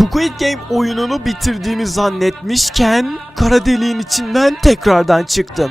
Squid Game oyununu bitirdiğimi zannetmişken kara deliğin içinden tekrardan çıktım.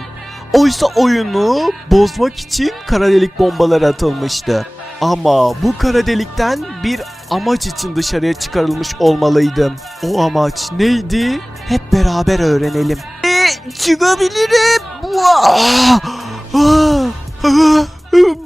Oysa oyunu bozmak için kara delik bombaları atılmıştı. Ama bu kara delikten bir amaç için dışarıya çıkarılmış olmalıydım. O amaç neydi? Hep beraber öğrenelim. E, çıkabilirim. Ah!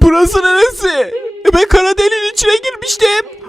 Burası neresi? E, Ben kara deliğin içine girmiştim.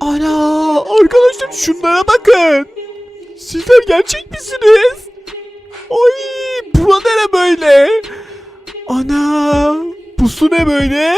Ana arkadaşlar şunlara bakın. Sizler gerçek misiniz? Ay bu ne böyle? Ana bu su ne böyle?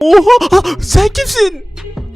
Oha ah, sen kimsin?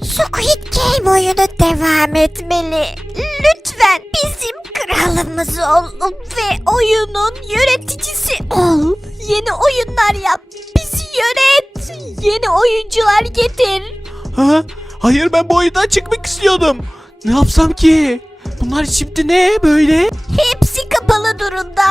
Squid Game oyunu devam etmeli. Lütfen bizim kralımız ol ve oyunun yöneticisi ol. Yeni oyunlar yap. Bizi yönet. Yeni oyuncular getir. Ha? Hayır ben bu oyundan çıkmak istiyordum. Ne yapsam ki? Bunlar şimdi ne böyle? Hepsi kapalı durumda.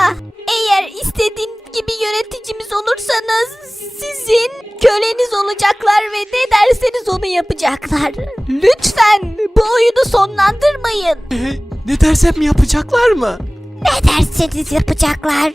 Eğer istediğin gibi yöneticimiz olursanız sizin köleniz olacaklar ve ne derseniz onu yapacaklar. Lütfen bu oyunu sonlandırmayın. E, ne dersem yapacaklar mı? Ne derseniz yapacaklar.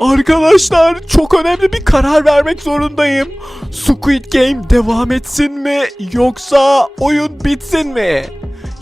Arkadaşlar çok önemli bir karar vermek zorundayım. Squid Game devam etsin mi yoksa oyun bitsin mi?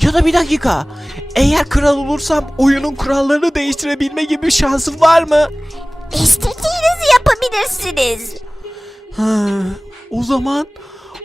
Ya da bir dakika. Eğer kral olursam oyunun kurallarını değiştirebilme gibi bir şansım var mı? İstediğinizi yapabilirsiniz. Ha, o zaman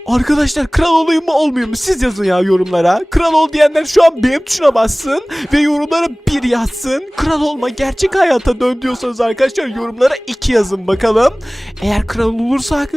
arkadaşlar kral olayım mı olmayayım mı siz yazın ya yorumlara. Kral ol diyenler şu an benim tuşuna bassın ve yorumlara bir yazsın. Kral olma gerçek hayata dön diyorsanız arkadaşlar yorumlara iki yazın bakalım. Eğer kral olursak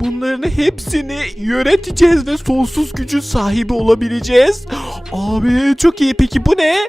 bunların hepsini yöneteceğiz ve sonsuz gücün sahibi olabileceğiz. Abi çok iyi peki bu ne?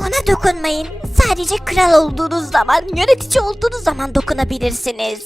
Ona dokunmayın. Sadece kral olduğunuz zaman, yönetici olduğunuz zaman dokunabilirsiniz.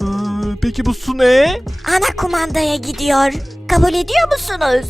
Ha, peki bu su ne? Ana kumandaya gidiyor. Kabul ediyor musunuz?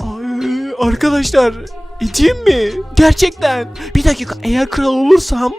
Ay, arkadaşlar edeyim mi? Gerçekten. Bir dakika eğer kral olursam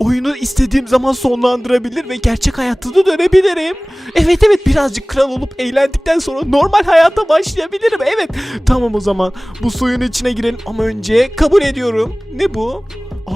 oyunu istediğim zaman sonlandırabilir ve gerçek hayatta da dönebilirim. Evet evet birazcık kral olup eğlendikten sonra normal hayata başlayabilirim. Evet tamam o zaman bu suyun içine girelim ama önce kabul ediyorum. Ne bu?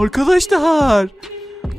Arkadaşlar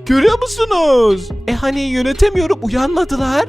görüyor musunuz? E hani yönetemiyorum uyanmadılar.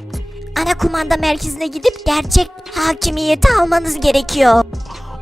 Ana kumanda merkezine gidip gerçek hakimiyeti almanız gerekiyor.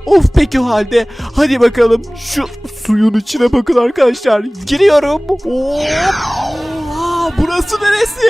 Of peki o halde. Hadi bakalım şu suyun içine bakın arkadaşlar. Giriyorum. Hop. Oha, burası neresi?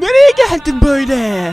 Nereye geldim böyle?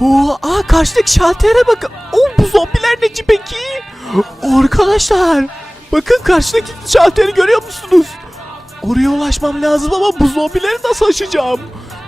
Oo, aa karşıdaki şaltere bakın. Oh bu zombiler neci peki? Arkadaşlar bakın karşıdaki şalteri görüyor musunuz? Oraya ulaşmam lazım ama bu zombileri nasıl aşacağım?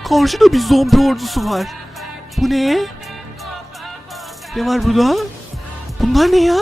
Karşıda bir zombi ordusu var. Bu ne? Ne var burada? Bunlar ne ya?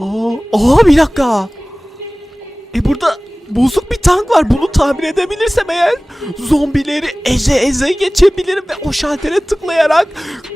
Aa, aa bir dakika. E burada bozuk bir tank var. Bunu tamir edebilirsem eğer zombileri eze eze geçebilirim ve o şaltere tıklayarak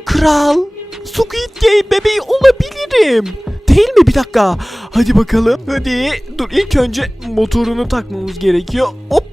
kral Squid Game bebeği olabilirim. Değil mi? Bir dakika. Hadi bakalım. Hadi. Dur ilk önce motorunu takmamız gerekiyor. Hop.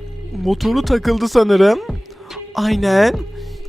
Motoru takıldı sanırım. Aynen.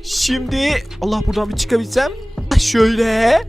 Şimdi Allah buradan bir çıkabilsem. Şöyle.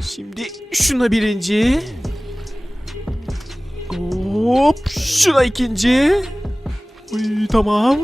Şimdi şuna birinci. Hop. Şuna ikinci. Uy, tamam.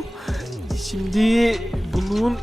Şimdi bunun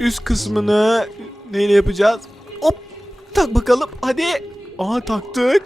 üst kısmını neyle yapacağız? Hop. Tak bakalım. Hadi. Aha taktık.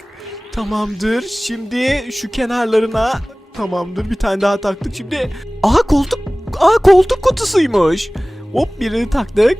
Tamamdır. Şimdi şu kenarlarına tamamdır. Bir tane daha taktık. Şimdi aha koltuk Aa koltuk kutusuymuş. Hop birini taktık.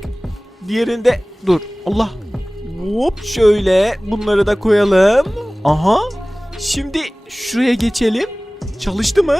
Diğerinde dur. Allah. Hop şöyle bunları da koyalım. Aha. Şimdi şuraya geçelim. Çalıştı mı?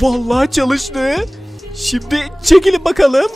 Vallahi çalıştı. Şimdi çekilin bakalım.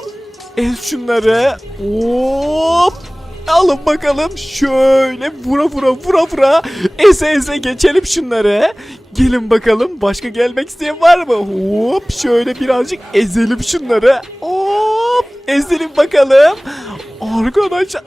Ez şunları. Hop. Alın bakalım. Şöyle vura vura vura vura. Eze eze geçelim şunları. Gelin bakalım. Başka gelmek isteyen var mı? Hop şöyle birazcık ezelim şunları. Hop ezelim bakalım. Arkadaşlar.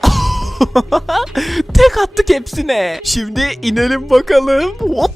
Tek attık hepsine. Şimdi inelim bakalım. Hop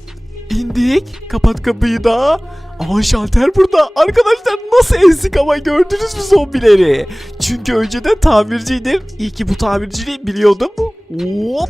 bindik. Kapat kapıyı da. Aa şalter burada. Arkadaşlar nasıl ezdik ama gördünüz mü zombileri? Çünkü önceden tamirciydim. İyi ki bu tamirciliği biliyordum. Hop.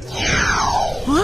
Ha?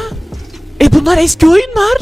E bunlar eski oyunlar.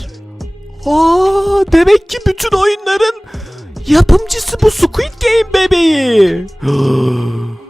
Aa, demek ki bütün oyunların yapımcısı bu Squid Game bebeği.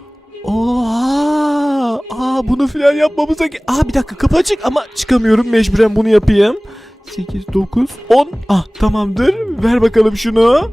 Oha! Aa bunu filan yapmamıza... Aa bir dakika kapı açık ama çıkamıyorum mecburen bunu yapayım. 8, 9, 10. Ah tamamdır. Ver bakalım şunu.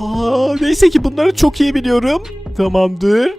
Aa neyse ki bunları çok iyi biliyorum. Tamamdır.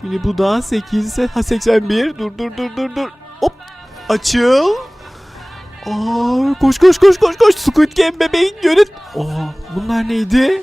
Şimdi bu da 8, ha 81. Dur dur dur dur dur. Hop. Açıl. Aa koş koş koş koş koş. Squid Game bebeğin yönet. Aa bunlar neydi?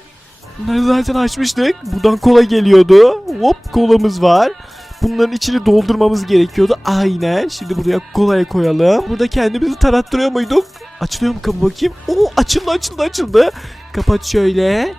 Bunları zaten açmıştık. Buradan kola geliyordu. Hop kolamız var. Bunların içini doldurmamız gerekiyordu. Aynen. Şimdi buraya kolaya koyalım. Burada kendimizi tarattırıyor muyduk? Açılıyor mu kapı bakayım? Oo açıldı açıldı açıldı. Kapat şöyle.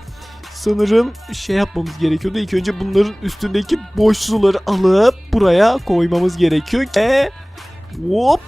Sanırım şey yapmamız gerekiyordu. İlk önce bunların üstündeki boş suları alıp buraya koymamız gerekiyor. E hop.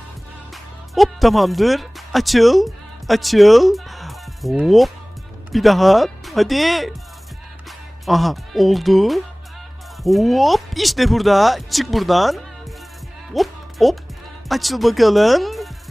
Hop tamamdır. Açıl. Açıl. Hop. Bir daha. Hadi. Aha oldu. Hop işte burada. Çık buradan. Hop hop. Açıl bakalım.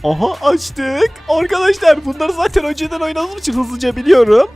Aha açtık. Arkadaşlar bunları zaten önceden oynadığım için hızlıca biliyorum.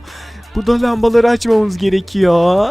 Burada lambaları açmamız gerekiyor.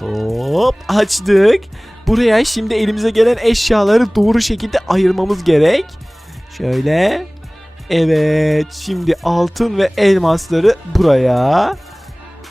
Hop açtık. Buraya şimdi elimize gelen eşyaları doğru şekilde ayırmamız gerek. Şöyle. Evet şimdi altın ve elmasları buraya.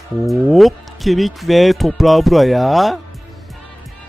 Hop kemik ve toprağı buraya.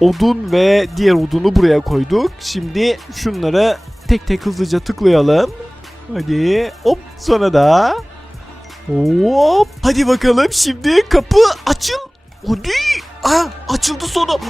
Odun ve diğer odunu buraya koyduk. Şimdi şunları tek tek hızlıca tıklayalım. Hadi hop sonra da hop hadi bakalım şimdi kapı açıl. Hadi ah, açıldı sonra.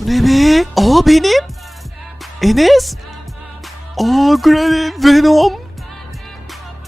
Bu ne be? Aa benim. Enes. Aa Granny Venom.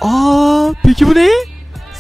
Aa peki bu ne?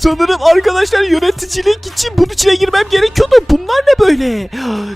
Sanırım arkadaşlar yöneticilik için bunun içine girmem gerekiyordu. Bunlar ne böyle?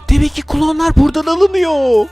Demek ki klonlar buradan alınıyor.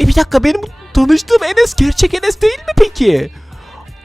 E bir dakika benim tanıştığım Enes gerçek Enes değil mi peki?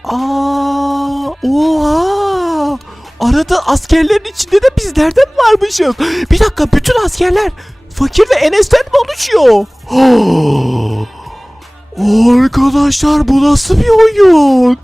Aa, oha. Arada askerlerin içinde de bizlerden varmışız. Bir dakika bütün askerler fakir ve Enes'ten mi oluşuyor? Arkadaşlar bu nasıl bir oyun?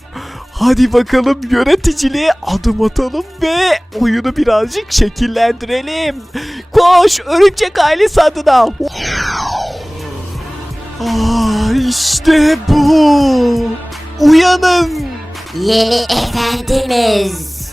Hadi bakalım yöneticiliğe adım atalım ve oyunu birazcık şekillendirelim. Koş örümcek ailesi adına. Aa, işte bu. Uyanın. Yeni efendimiz.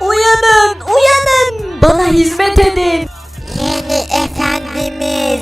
Uyanın, uyanın. Bana hizmet edin. Yeni efendimiz.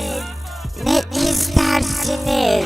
Ne istersiniz?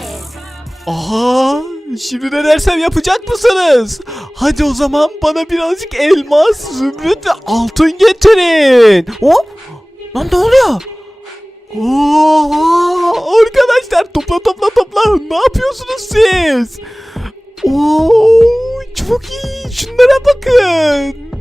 Aha, şimdi ne dersem yapacak mısınız? Hadi o zaman bana birazcık elmas, zümrüt ve altın getirin. Hop. Lan ne oluyor? Oha, arkadaşlar topla topla topla. Ne yapıyorsunuz siz? Oo, çok iyi. Şunlara bakın.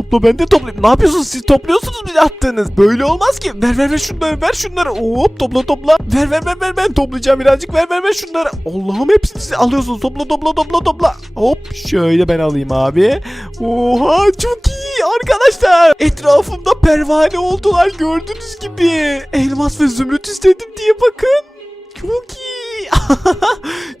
Topla ben de toplayayım. Ne yapıyorsunuz siz topluyorsunuz bir attığınız. Böyle olmaz ki. Ver ver ver şunları ver şunları. Hop topla topla. Ver ver ver ver ben toplayacağım birazcık. Ver ver ver şunları. Allah'ım hepsini siz alıyorsunuz. Topla topla topla topla. Hop şöyle ben alayım abi. Oha çok iyi arkadaşlar. Etrafımda pervane oldular gördüğünüz gibi. Elmas ve zümrüt istedim diye bakın. Çok iyi.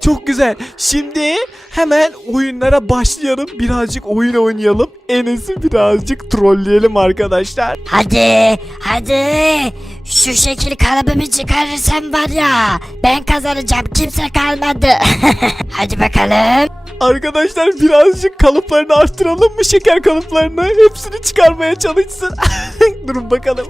Çok güzel. Şimdi hemen oyunlara başlayalım. Birazcık oyun oynayalım. Enes'i birazcık trolleyelim arkadaşlar. Hadi, hadi. Şu şekil kalıbımı çıkarırsam var ya, ben kazanacağım. Kimse kalmadı. hadi bakalım. Arkadaşlar birazcık kalıplarını arttıralım mı şeker kalıplarını? Hepsini çıkarmaya çalışsın. Durun bakalım.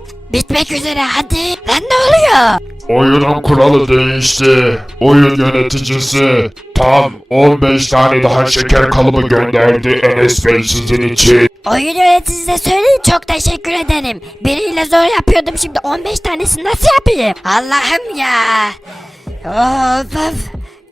Bitmek üzere hadi. Lan ne oluyor? Oyunun kuralı değişti. Oyun yöneticisi tam 15 tane daha şeker kalıbı gönderdi Enes Bey sizin için. Oyun yöneticisine söyleyin çok teşekkür ederim. Biriyle zor yapıyordum şimdi 15 tanesini nasıl yapayım? Allah'ım ya. Of of.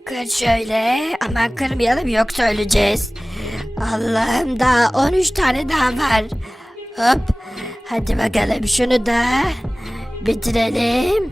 Kır şöyle. Aman kırmayalım yoksa öleceğiz. Allah'ım daha 13 tane daha var. Hop. Hadi bakalım şunu da bitirelim.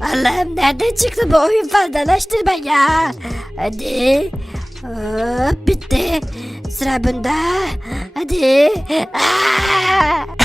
Allah'ım nereden çıktı bu oyun fazlalaştırma ya. Hadi. Hop, bitti. Sıra bunda. Hadi. Aa!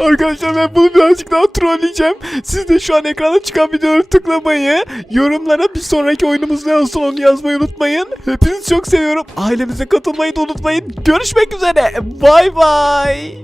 Arkadaşlar ben bunu birazcık daha trolleyeceğim. Siz de şu an ekrana çıkan videoları tıklamayı, yorumlara bir sonraki oyunumuz ne olsun onu yazmayı unutmayın. Hepinizi çok seviyorum. Ailemize katılmayı da unutmayın. Görüşmek üzere. Bay bay.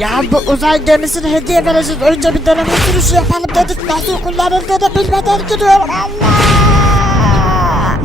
Ya bu uzay gemisini hediye vereceğiz. Önce bir deneme sürüşü yapalım dedik. Nasıl kullanıldığını bilmeden gidiyorum. Allah!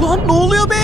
Lan ne oluyor be?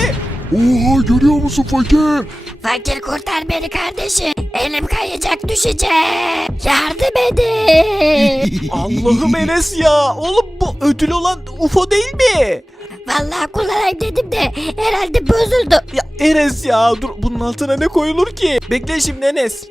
Oha görüyor musun fakir? Fakir kurtar beni kardeşim. Elim kayacak düşeceğim. Yardım edin. Allah'ım Enes ya. Oğlum bu ödül olan UFO değil mi? Vallahi kullanayım dedim de herhalde bozuldu. Ya Enes ya dur bunun altına ne koyulur ki? Bekle şimdi Enes.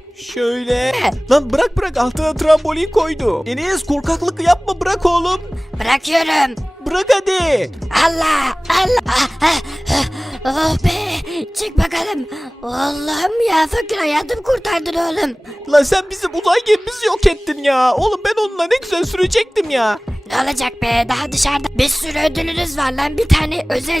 Şöyle. Lan bırak bırak altına trambolin koydu. Enes korkaklık yapma bırak oğlum. Bırakıyorum. Bırak hadi. Allah Allah. Ah, ah, ah. Oh be. Çık bakalım. Allah'ım ya fakir hayatım kurtardın oğlum. Lan sen bizim uzay gemimizi yok ettin ya. Oğlum ben onunla ne güzel sürecektim ya. Ne olacak be daha dışarıda bir sürü ödülünüz var lan. Bir tane özel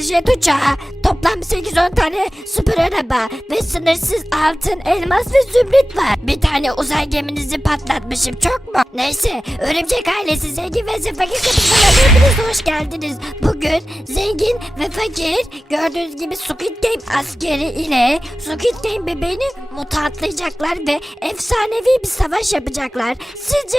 jet uçağı toplam 8-10 tane süper araba ve sınırsız altın elmas ve zümrüt var. Bir tane uzay geminizi patlatmışım çok mu? Neyse örümcek ailesi zengin ve fakir kapısına hepiniz hoş geldiniz. Bugün zengin ve fakir gördüğünüz gibi Squid Game askeri ile Squid Game bebeğini mutantlayacaklar ve efsanevi bir savaş yapacaklar. Sizce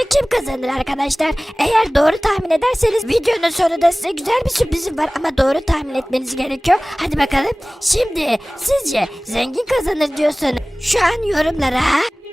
kim kazanır arkadaşlar? Eğer doğru tahmin ederseniz videonun sonunda size güzel bir sürprizim var ama doğru tahmin etmeniz gerekiyor. Hadi bakalım. Şimdi sizce zengin kazanır diyorsanız şu an yorumlara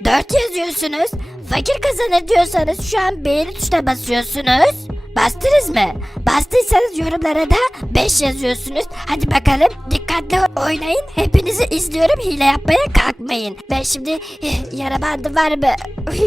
4 yazıyorsunuz. Fakir kazanır diyorsanız şu an beğeni tuşuna basıyorsunuz. Bastınız mı? Bastıysanız yorumlara da 5 yazıyorsunuz. Hadi bakalım dikkatli oynayın. Hepinizi izliyorum. Hile yapmaya kalkmayın. Ben şimdi eh, yara bandı var mı?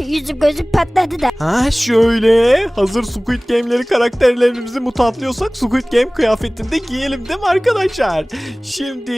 Yüzüm gözüm patladı da. Ha şöyle. Hazır Squid Game'leri karakterlerimizi mutantlıyorsak Squid Game kıyafetinde giyelim değil mi arkadaşlar? Şimdi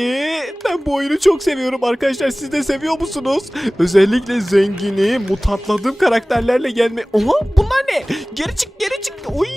ben bu oyunu çok seviyorum arkadaşlar. Siz de seviyor musunuz? Özellikle zengini mutantladığım karakterlerle gelme. Oha bunlar ne? Geri çık geri çık. Oy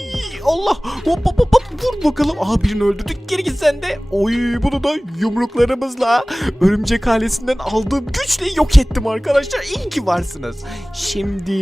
Allah. Hop hop hop. Vur bakalım. Aha birini öldürdük. Geri git sen de. Oy bunu da yumruklarımızla örümcek ailesinden aldığım güçle yok ettim arkadaşlar. İyi ki varsınız. Şimdi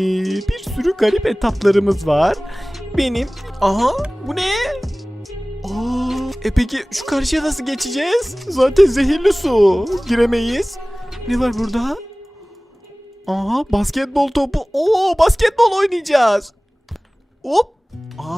bir sürü garip etaplarımız var. Benim... Aha bu ne? Aa, e peki şu karşıya nasıl geçeceğiz? Zaten zehirli su. Giremeyiz. Ne var burada? Aha basketbol topu. Oo basketbol oynayacağız. Hop.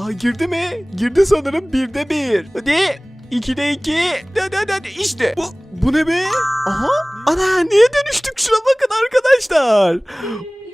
Aa girdi mi? Girdi sanırım birde bir. Hadi. İkide iki. Hadi hadi hadi işte. Bu, bu ne be? Aha. Ana niye dönüştük şuna bakın arkadaşlar.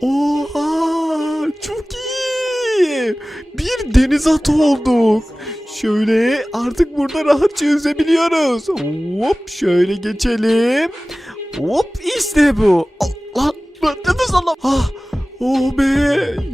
Oha çok iyi. Bir deniz atı olduk. Şöyle artık burada rahatça yüzebiliyoruz. Hop şöyle geçelim. Hop işte bu. Allah nefes Allah. Ah, oh be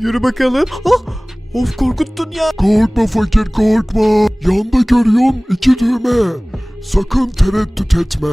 yürü bakalım. Ah, of korkuttun ya. Korkma fakir korkma. Yanda görüyorsun iki düğme. Sakın tereddüt etme.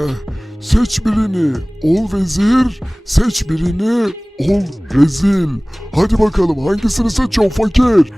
Seç birini. Ol vezir. Seç birini. Ol rezil. Hadi bakalım hangisini seçiyorsun fakir?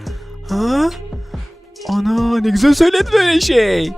Ha? Ana ne güzel söyledin öyle şey.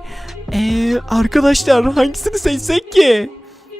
Ee, arkadaşlar hangisini seçsek ki?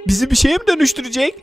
Bizi bir şeye mi dönüştürecek?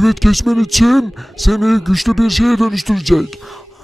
Evet geçmen için seni güçlü bir şeye dönüştürecek.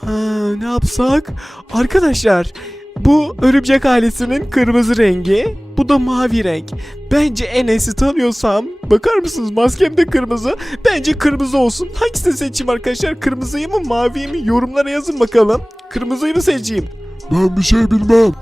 Ha, ne yapsak? Arkadaşlar bu örümcek ailesinin kırmızı rengi. Bu da mavi renk. Bence Enes'i tanıyorsam bakar mısınız maskem de kırmızı. Bence kırmızı olsun. Hangisini seçeyim arkadaşlar? Kırmızıyı mı maviyi mi? Yorumlara yazın bakalım. Kırmızıyı mı seçeyim? Ben bir şey bilmem.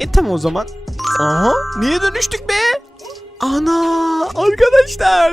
E tamam o zaman. Aha niye dönüştük be? Ana arkadaşlar.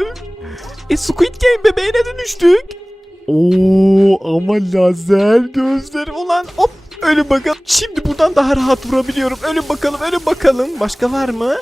E Squid Game bebeğine dönüştük. Oo ama lazer gözleri olan hop ölün bakalım. Şimdi buradan daha rahat vurabiliyorum. Ölün bakalım ölün bakalım. Başka var mı?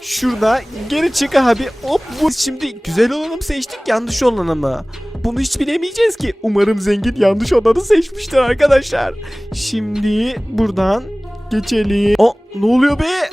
Şurada geri çık abi. Hop bu şimdi güzel olanı mı seçtik yanlış olanı mı? Bunu hiç bilemeyeceğiz ki. Umarım zengin yanlış olanı seçmiştir arkadaşlar. Şimdi buradan geçelim. O ne oluyor be?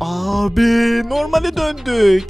Abi normale döndük.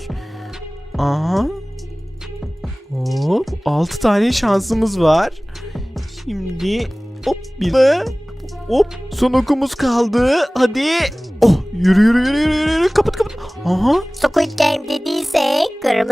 Aha. Hop 6 tane şansımız var. Şimdi hop bir hop son okumuz kaldı. Hadi. Oh yürü yürü yürü yürü yürü kapat kapat. Aha Squid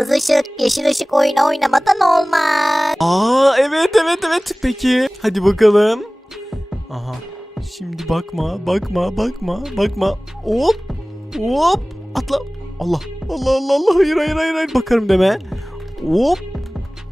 ışık. Yeşil ışık oyunu oynamadan olmaz. Aa evet evet evet. Peki hadi bakalım. Aha. Şimdi bakma bakma bakma bakma. Hop hop atla. Allah Allah Allah Allah hayır hayır hayır hayır bakarım deme. Hop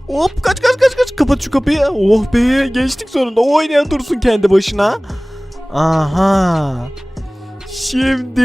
hop kaç kaç kaç kaç kapat şu kapıyı. Oh be geçtik sonunda. Oynayan dursun kendi başına. Aha. Şimdi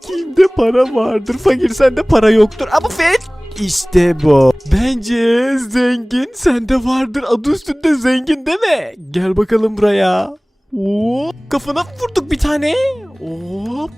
kimde para vardır? Fakir sende para yoktur. Ama Fet işte bu. Bence zengin sende vardır. Adı üstünde zengin değil mi? Gel bakalım buraya. Hop. Kafana vurduk bir tane. Hop.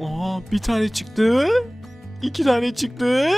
Aa, bir tane çıktı. İki tane çıktı.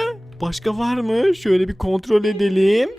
Başka var mı? Şöyle bir kontrol edelim.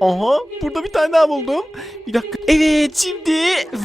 Aha burada bir tane daha buldum. Bir dakika. Evet şimdi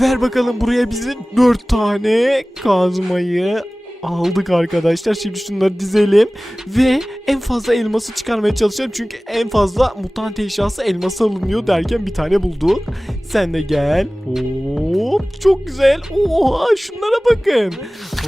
ver bakalım buraya bizi dört tane kazmayı aldık arkadaşlar. Şimdi şunları dizelim ve en fazla elması çıkarmaya çalışalım. Çünkü en fazla mutant eşyası elması alınıyor derken bir tane bulduk. Sen de gel. Hop çok güzel. Oha şunlara bakın.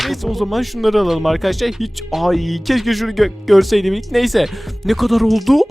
Neyse o zaman şunları alalım arkadaşlar. Hiç ay keşke şunu gö- görseydim ilk. Neyse ne kadar oldu?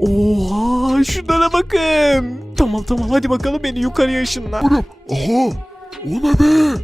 Oha şunlara bakın. Tamam tamam hadi bakalım beni yukarıya ışınla. Aha. O ne be?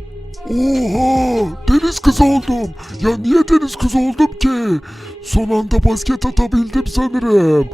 Oha. Deniz kızı oldum. Ya niye deniz kızı oldum ki? Son anda basket atabildim sanırım.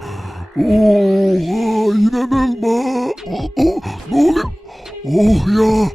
Oha inanılmaz. Oh, oh, ne oluyor? Oh ya.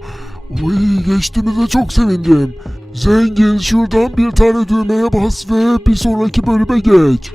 Oy geçtiğimize çok sevindim. Zengin şuradan bir tane düğmeye bas ve bir sonraki bölüme geç.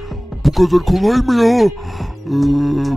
Bu kadar kolay mı ya? Ee,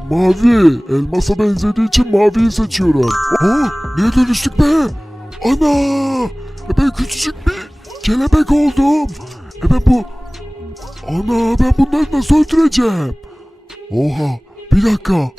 mavi. Elmasa benzediği için maviyi seçiyorum. Aa, neye dönüştük be? Ana! E ben küçücük bir kelebek oldum. E ben bu... Ana ben bunları nasıl öldüreceğim? Oha bir dakika.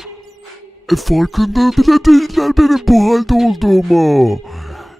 E farkında bile değiller benim bu halde olduğumu.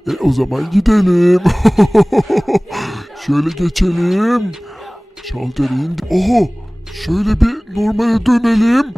E o zaman gidelim. Şöyle geçelim. Şalteri indi. Oha şöyle bir normale dönelim.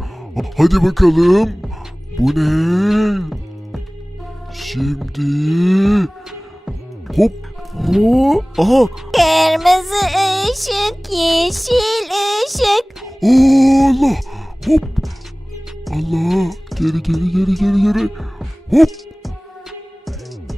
Hadi bakalım. Bu ne? Şimdi... Hop. Oo, aha Kırmızı ışık, yeşil ışık. Allah. Hop. Allah. Geri geri geri geri geri. Hop.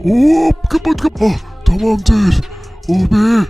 Hop. Kapat kapat. Ah, tamamdır. Oh be.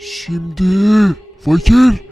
Şimdi fakir.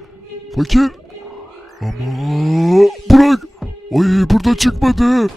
Fakir. Ama bırak. Ay burada çıkmadı.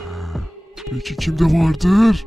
Peki kimde vardır?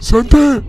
Sende.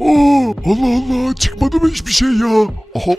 Aa, Allah Allah çıkmadı mı hiçbir şey ya? Aha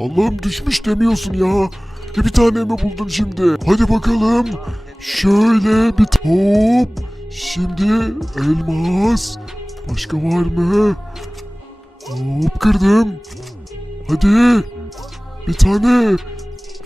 Allah'ım düşmüş demiyorsun ya. E bir tane mi buldun şimdi? Hadi bakalım. Şöyle bir hop. Şimdi elmas. Başka var mı? Hop kırdım. Hadi. Bir tane.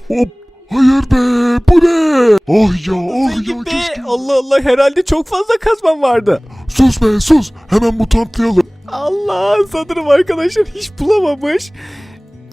Hop. Hayır be. Bu ne? Ah ya ah ya. Zengin be. keşke- Allah Allah herhalde çok fazla kazmam vardı. Sus be sus. Hemen mutantlayalım. Allah sanırım arkadaşlar hiç bulamamış.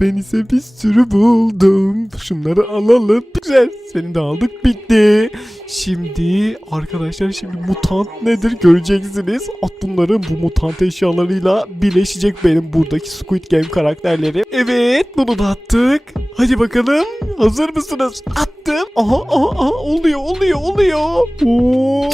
Ben ise bir sürü buldum. Şunları alalım. Güzel. Seni de aldık. Bitti. Şimdi arkadaşlar şimdi mutant nedir göreceksiniz. At bunların bu mutant eşyalarıyla birleşecek benim buradaki Squid Game karakterleri. Evet bunu da attık. Hadi bakalım. Hazır mısınız? Attım. Aha aha aha oluyor oluyor oluyor. Oo,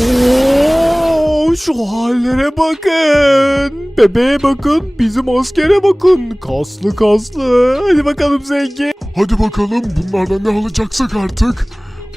oo, şu hallere bakın. Bebeğe bakın. Bizim askere bakın. Kaslı kaslı. Hadi bakalım zengin. Hadi bakalım bunlardan ne alacaksak artık.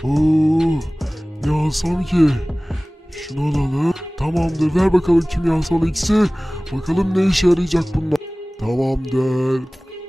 Oo, ne alsam ki? Şunu alalım. Tamamdır ver bakalım kimyasal iksir. Bakalım ne işe yarayacak bunlar. Tamamdır.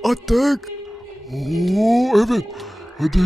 Attık. Oo evet. Hadi.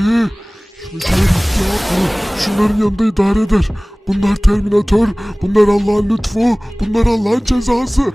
Ah, Şunların yanında idare eder. Bunlar Terminator, bunlar Allah'ın lütfu, bunlar Allah'ın cezası.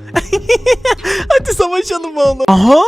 Hadi savaşalım oğlum. Aha.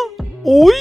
Oy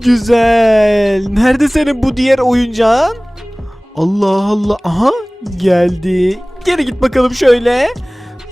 güzel. Nerede senin bu diğer oyuncağın? Allah Allah. Aha geldi. Geri git bakalım şöyle.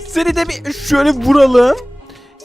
Seni de bir şöyle vuralım.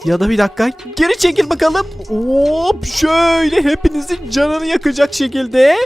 Ya da bir dakika geri çekil bakalım. Hop şöyle hepinizin canını yakacak şekilde.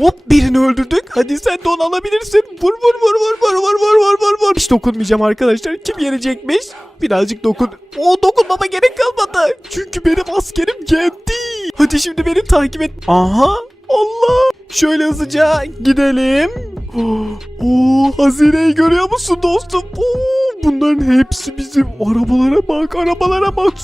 Hop birini öldürdük. Hadi sen de onu alabilirsin. Vur vur vur vur vur vur vur vur vur vur. Hiç dokunmayacağım arkadaşlar. Kim yenecekmiş? Birazcık dokun. O dokunmama gerek kalmadı. Çünkü benim askerim geldi. Hadi şimdi beni takip et. Aha. Allah. şöyle hızlıca gidelim. Oo, hazineyi görüyor musun dostum? Oo, bunların hepsi bizim. Arabalara bak, arabalara bak.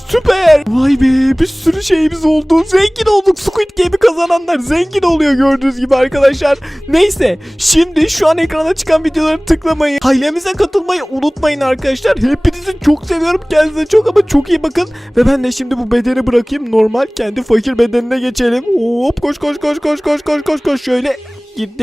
Süper. Vay be, bir sürü şeyimiz oldu. Zengin olduk. Squid Game'i kazananlar zengin oluyor gördüğünüz gibi arkadaşlar. Neyse, şimdi şu an ekrana çıkan videoları tıklamayı, ailemize katılmayı unutmayın arkadaşlar. Hepinizi çok seviyorum. Kendinize çok ama çok iyi bakın. Ve ben de şimdi bu bedeni bırakayım. Normal kendi fakir bedenine geçelim. Hop koş koş koş koş koş koş koş koş şöyle gitti.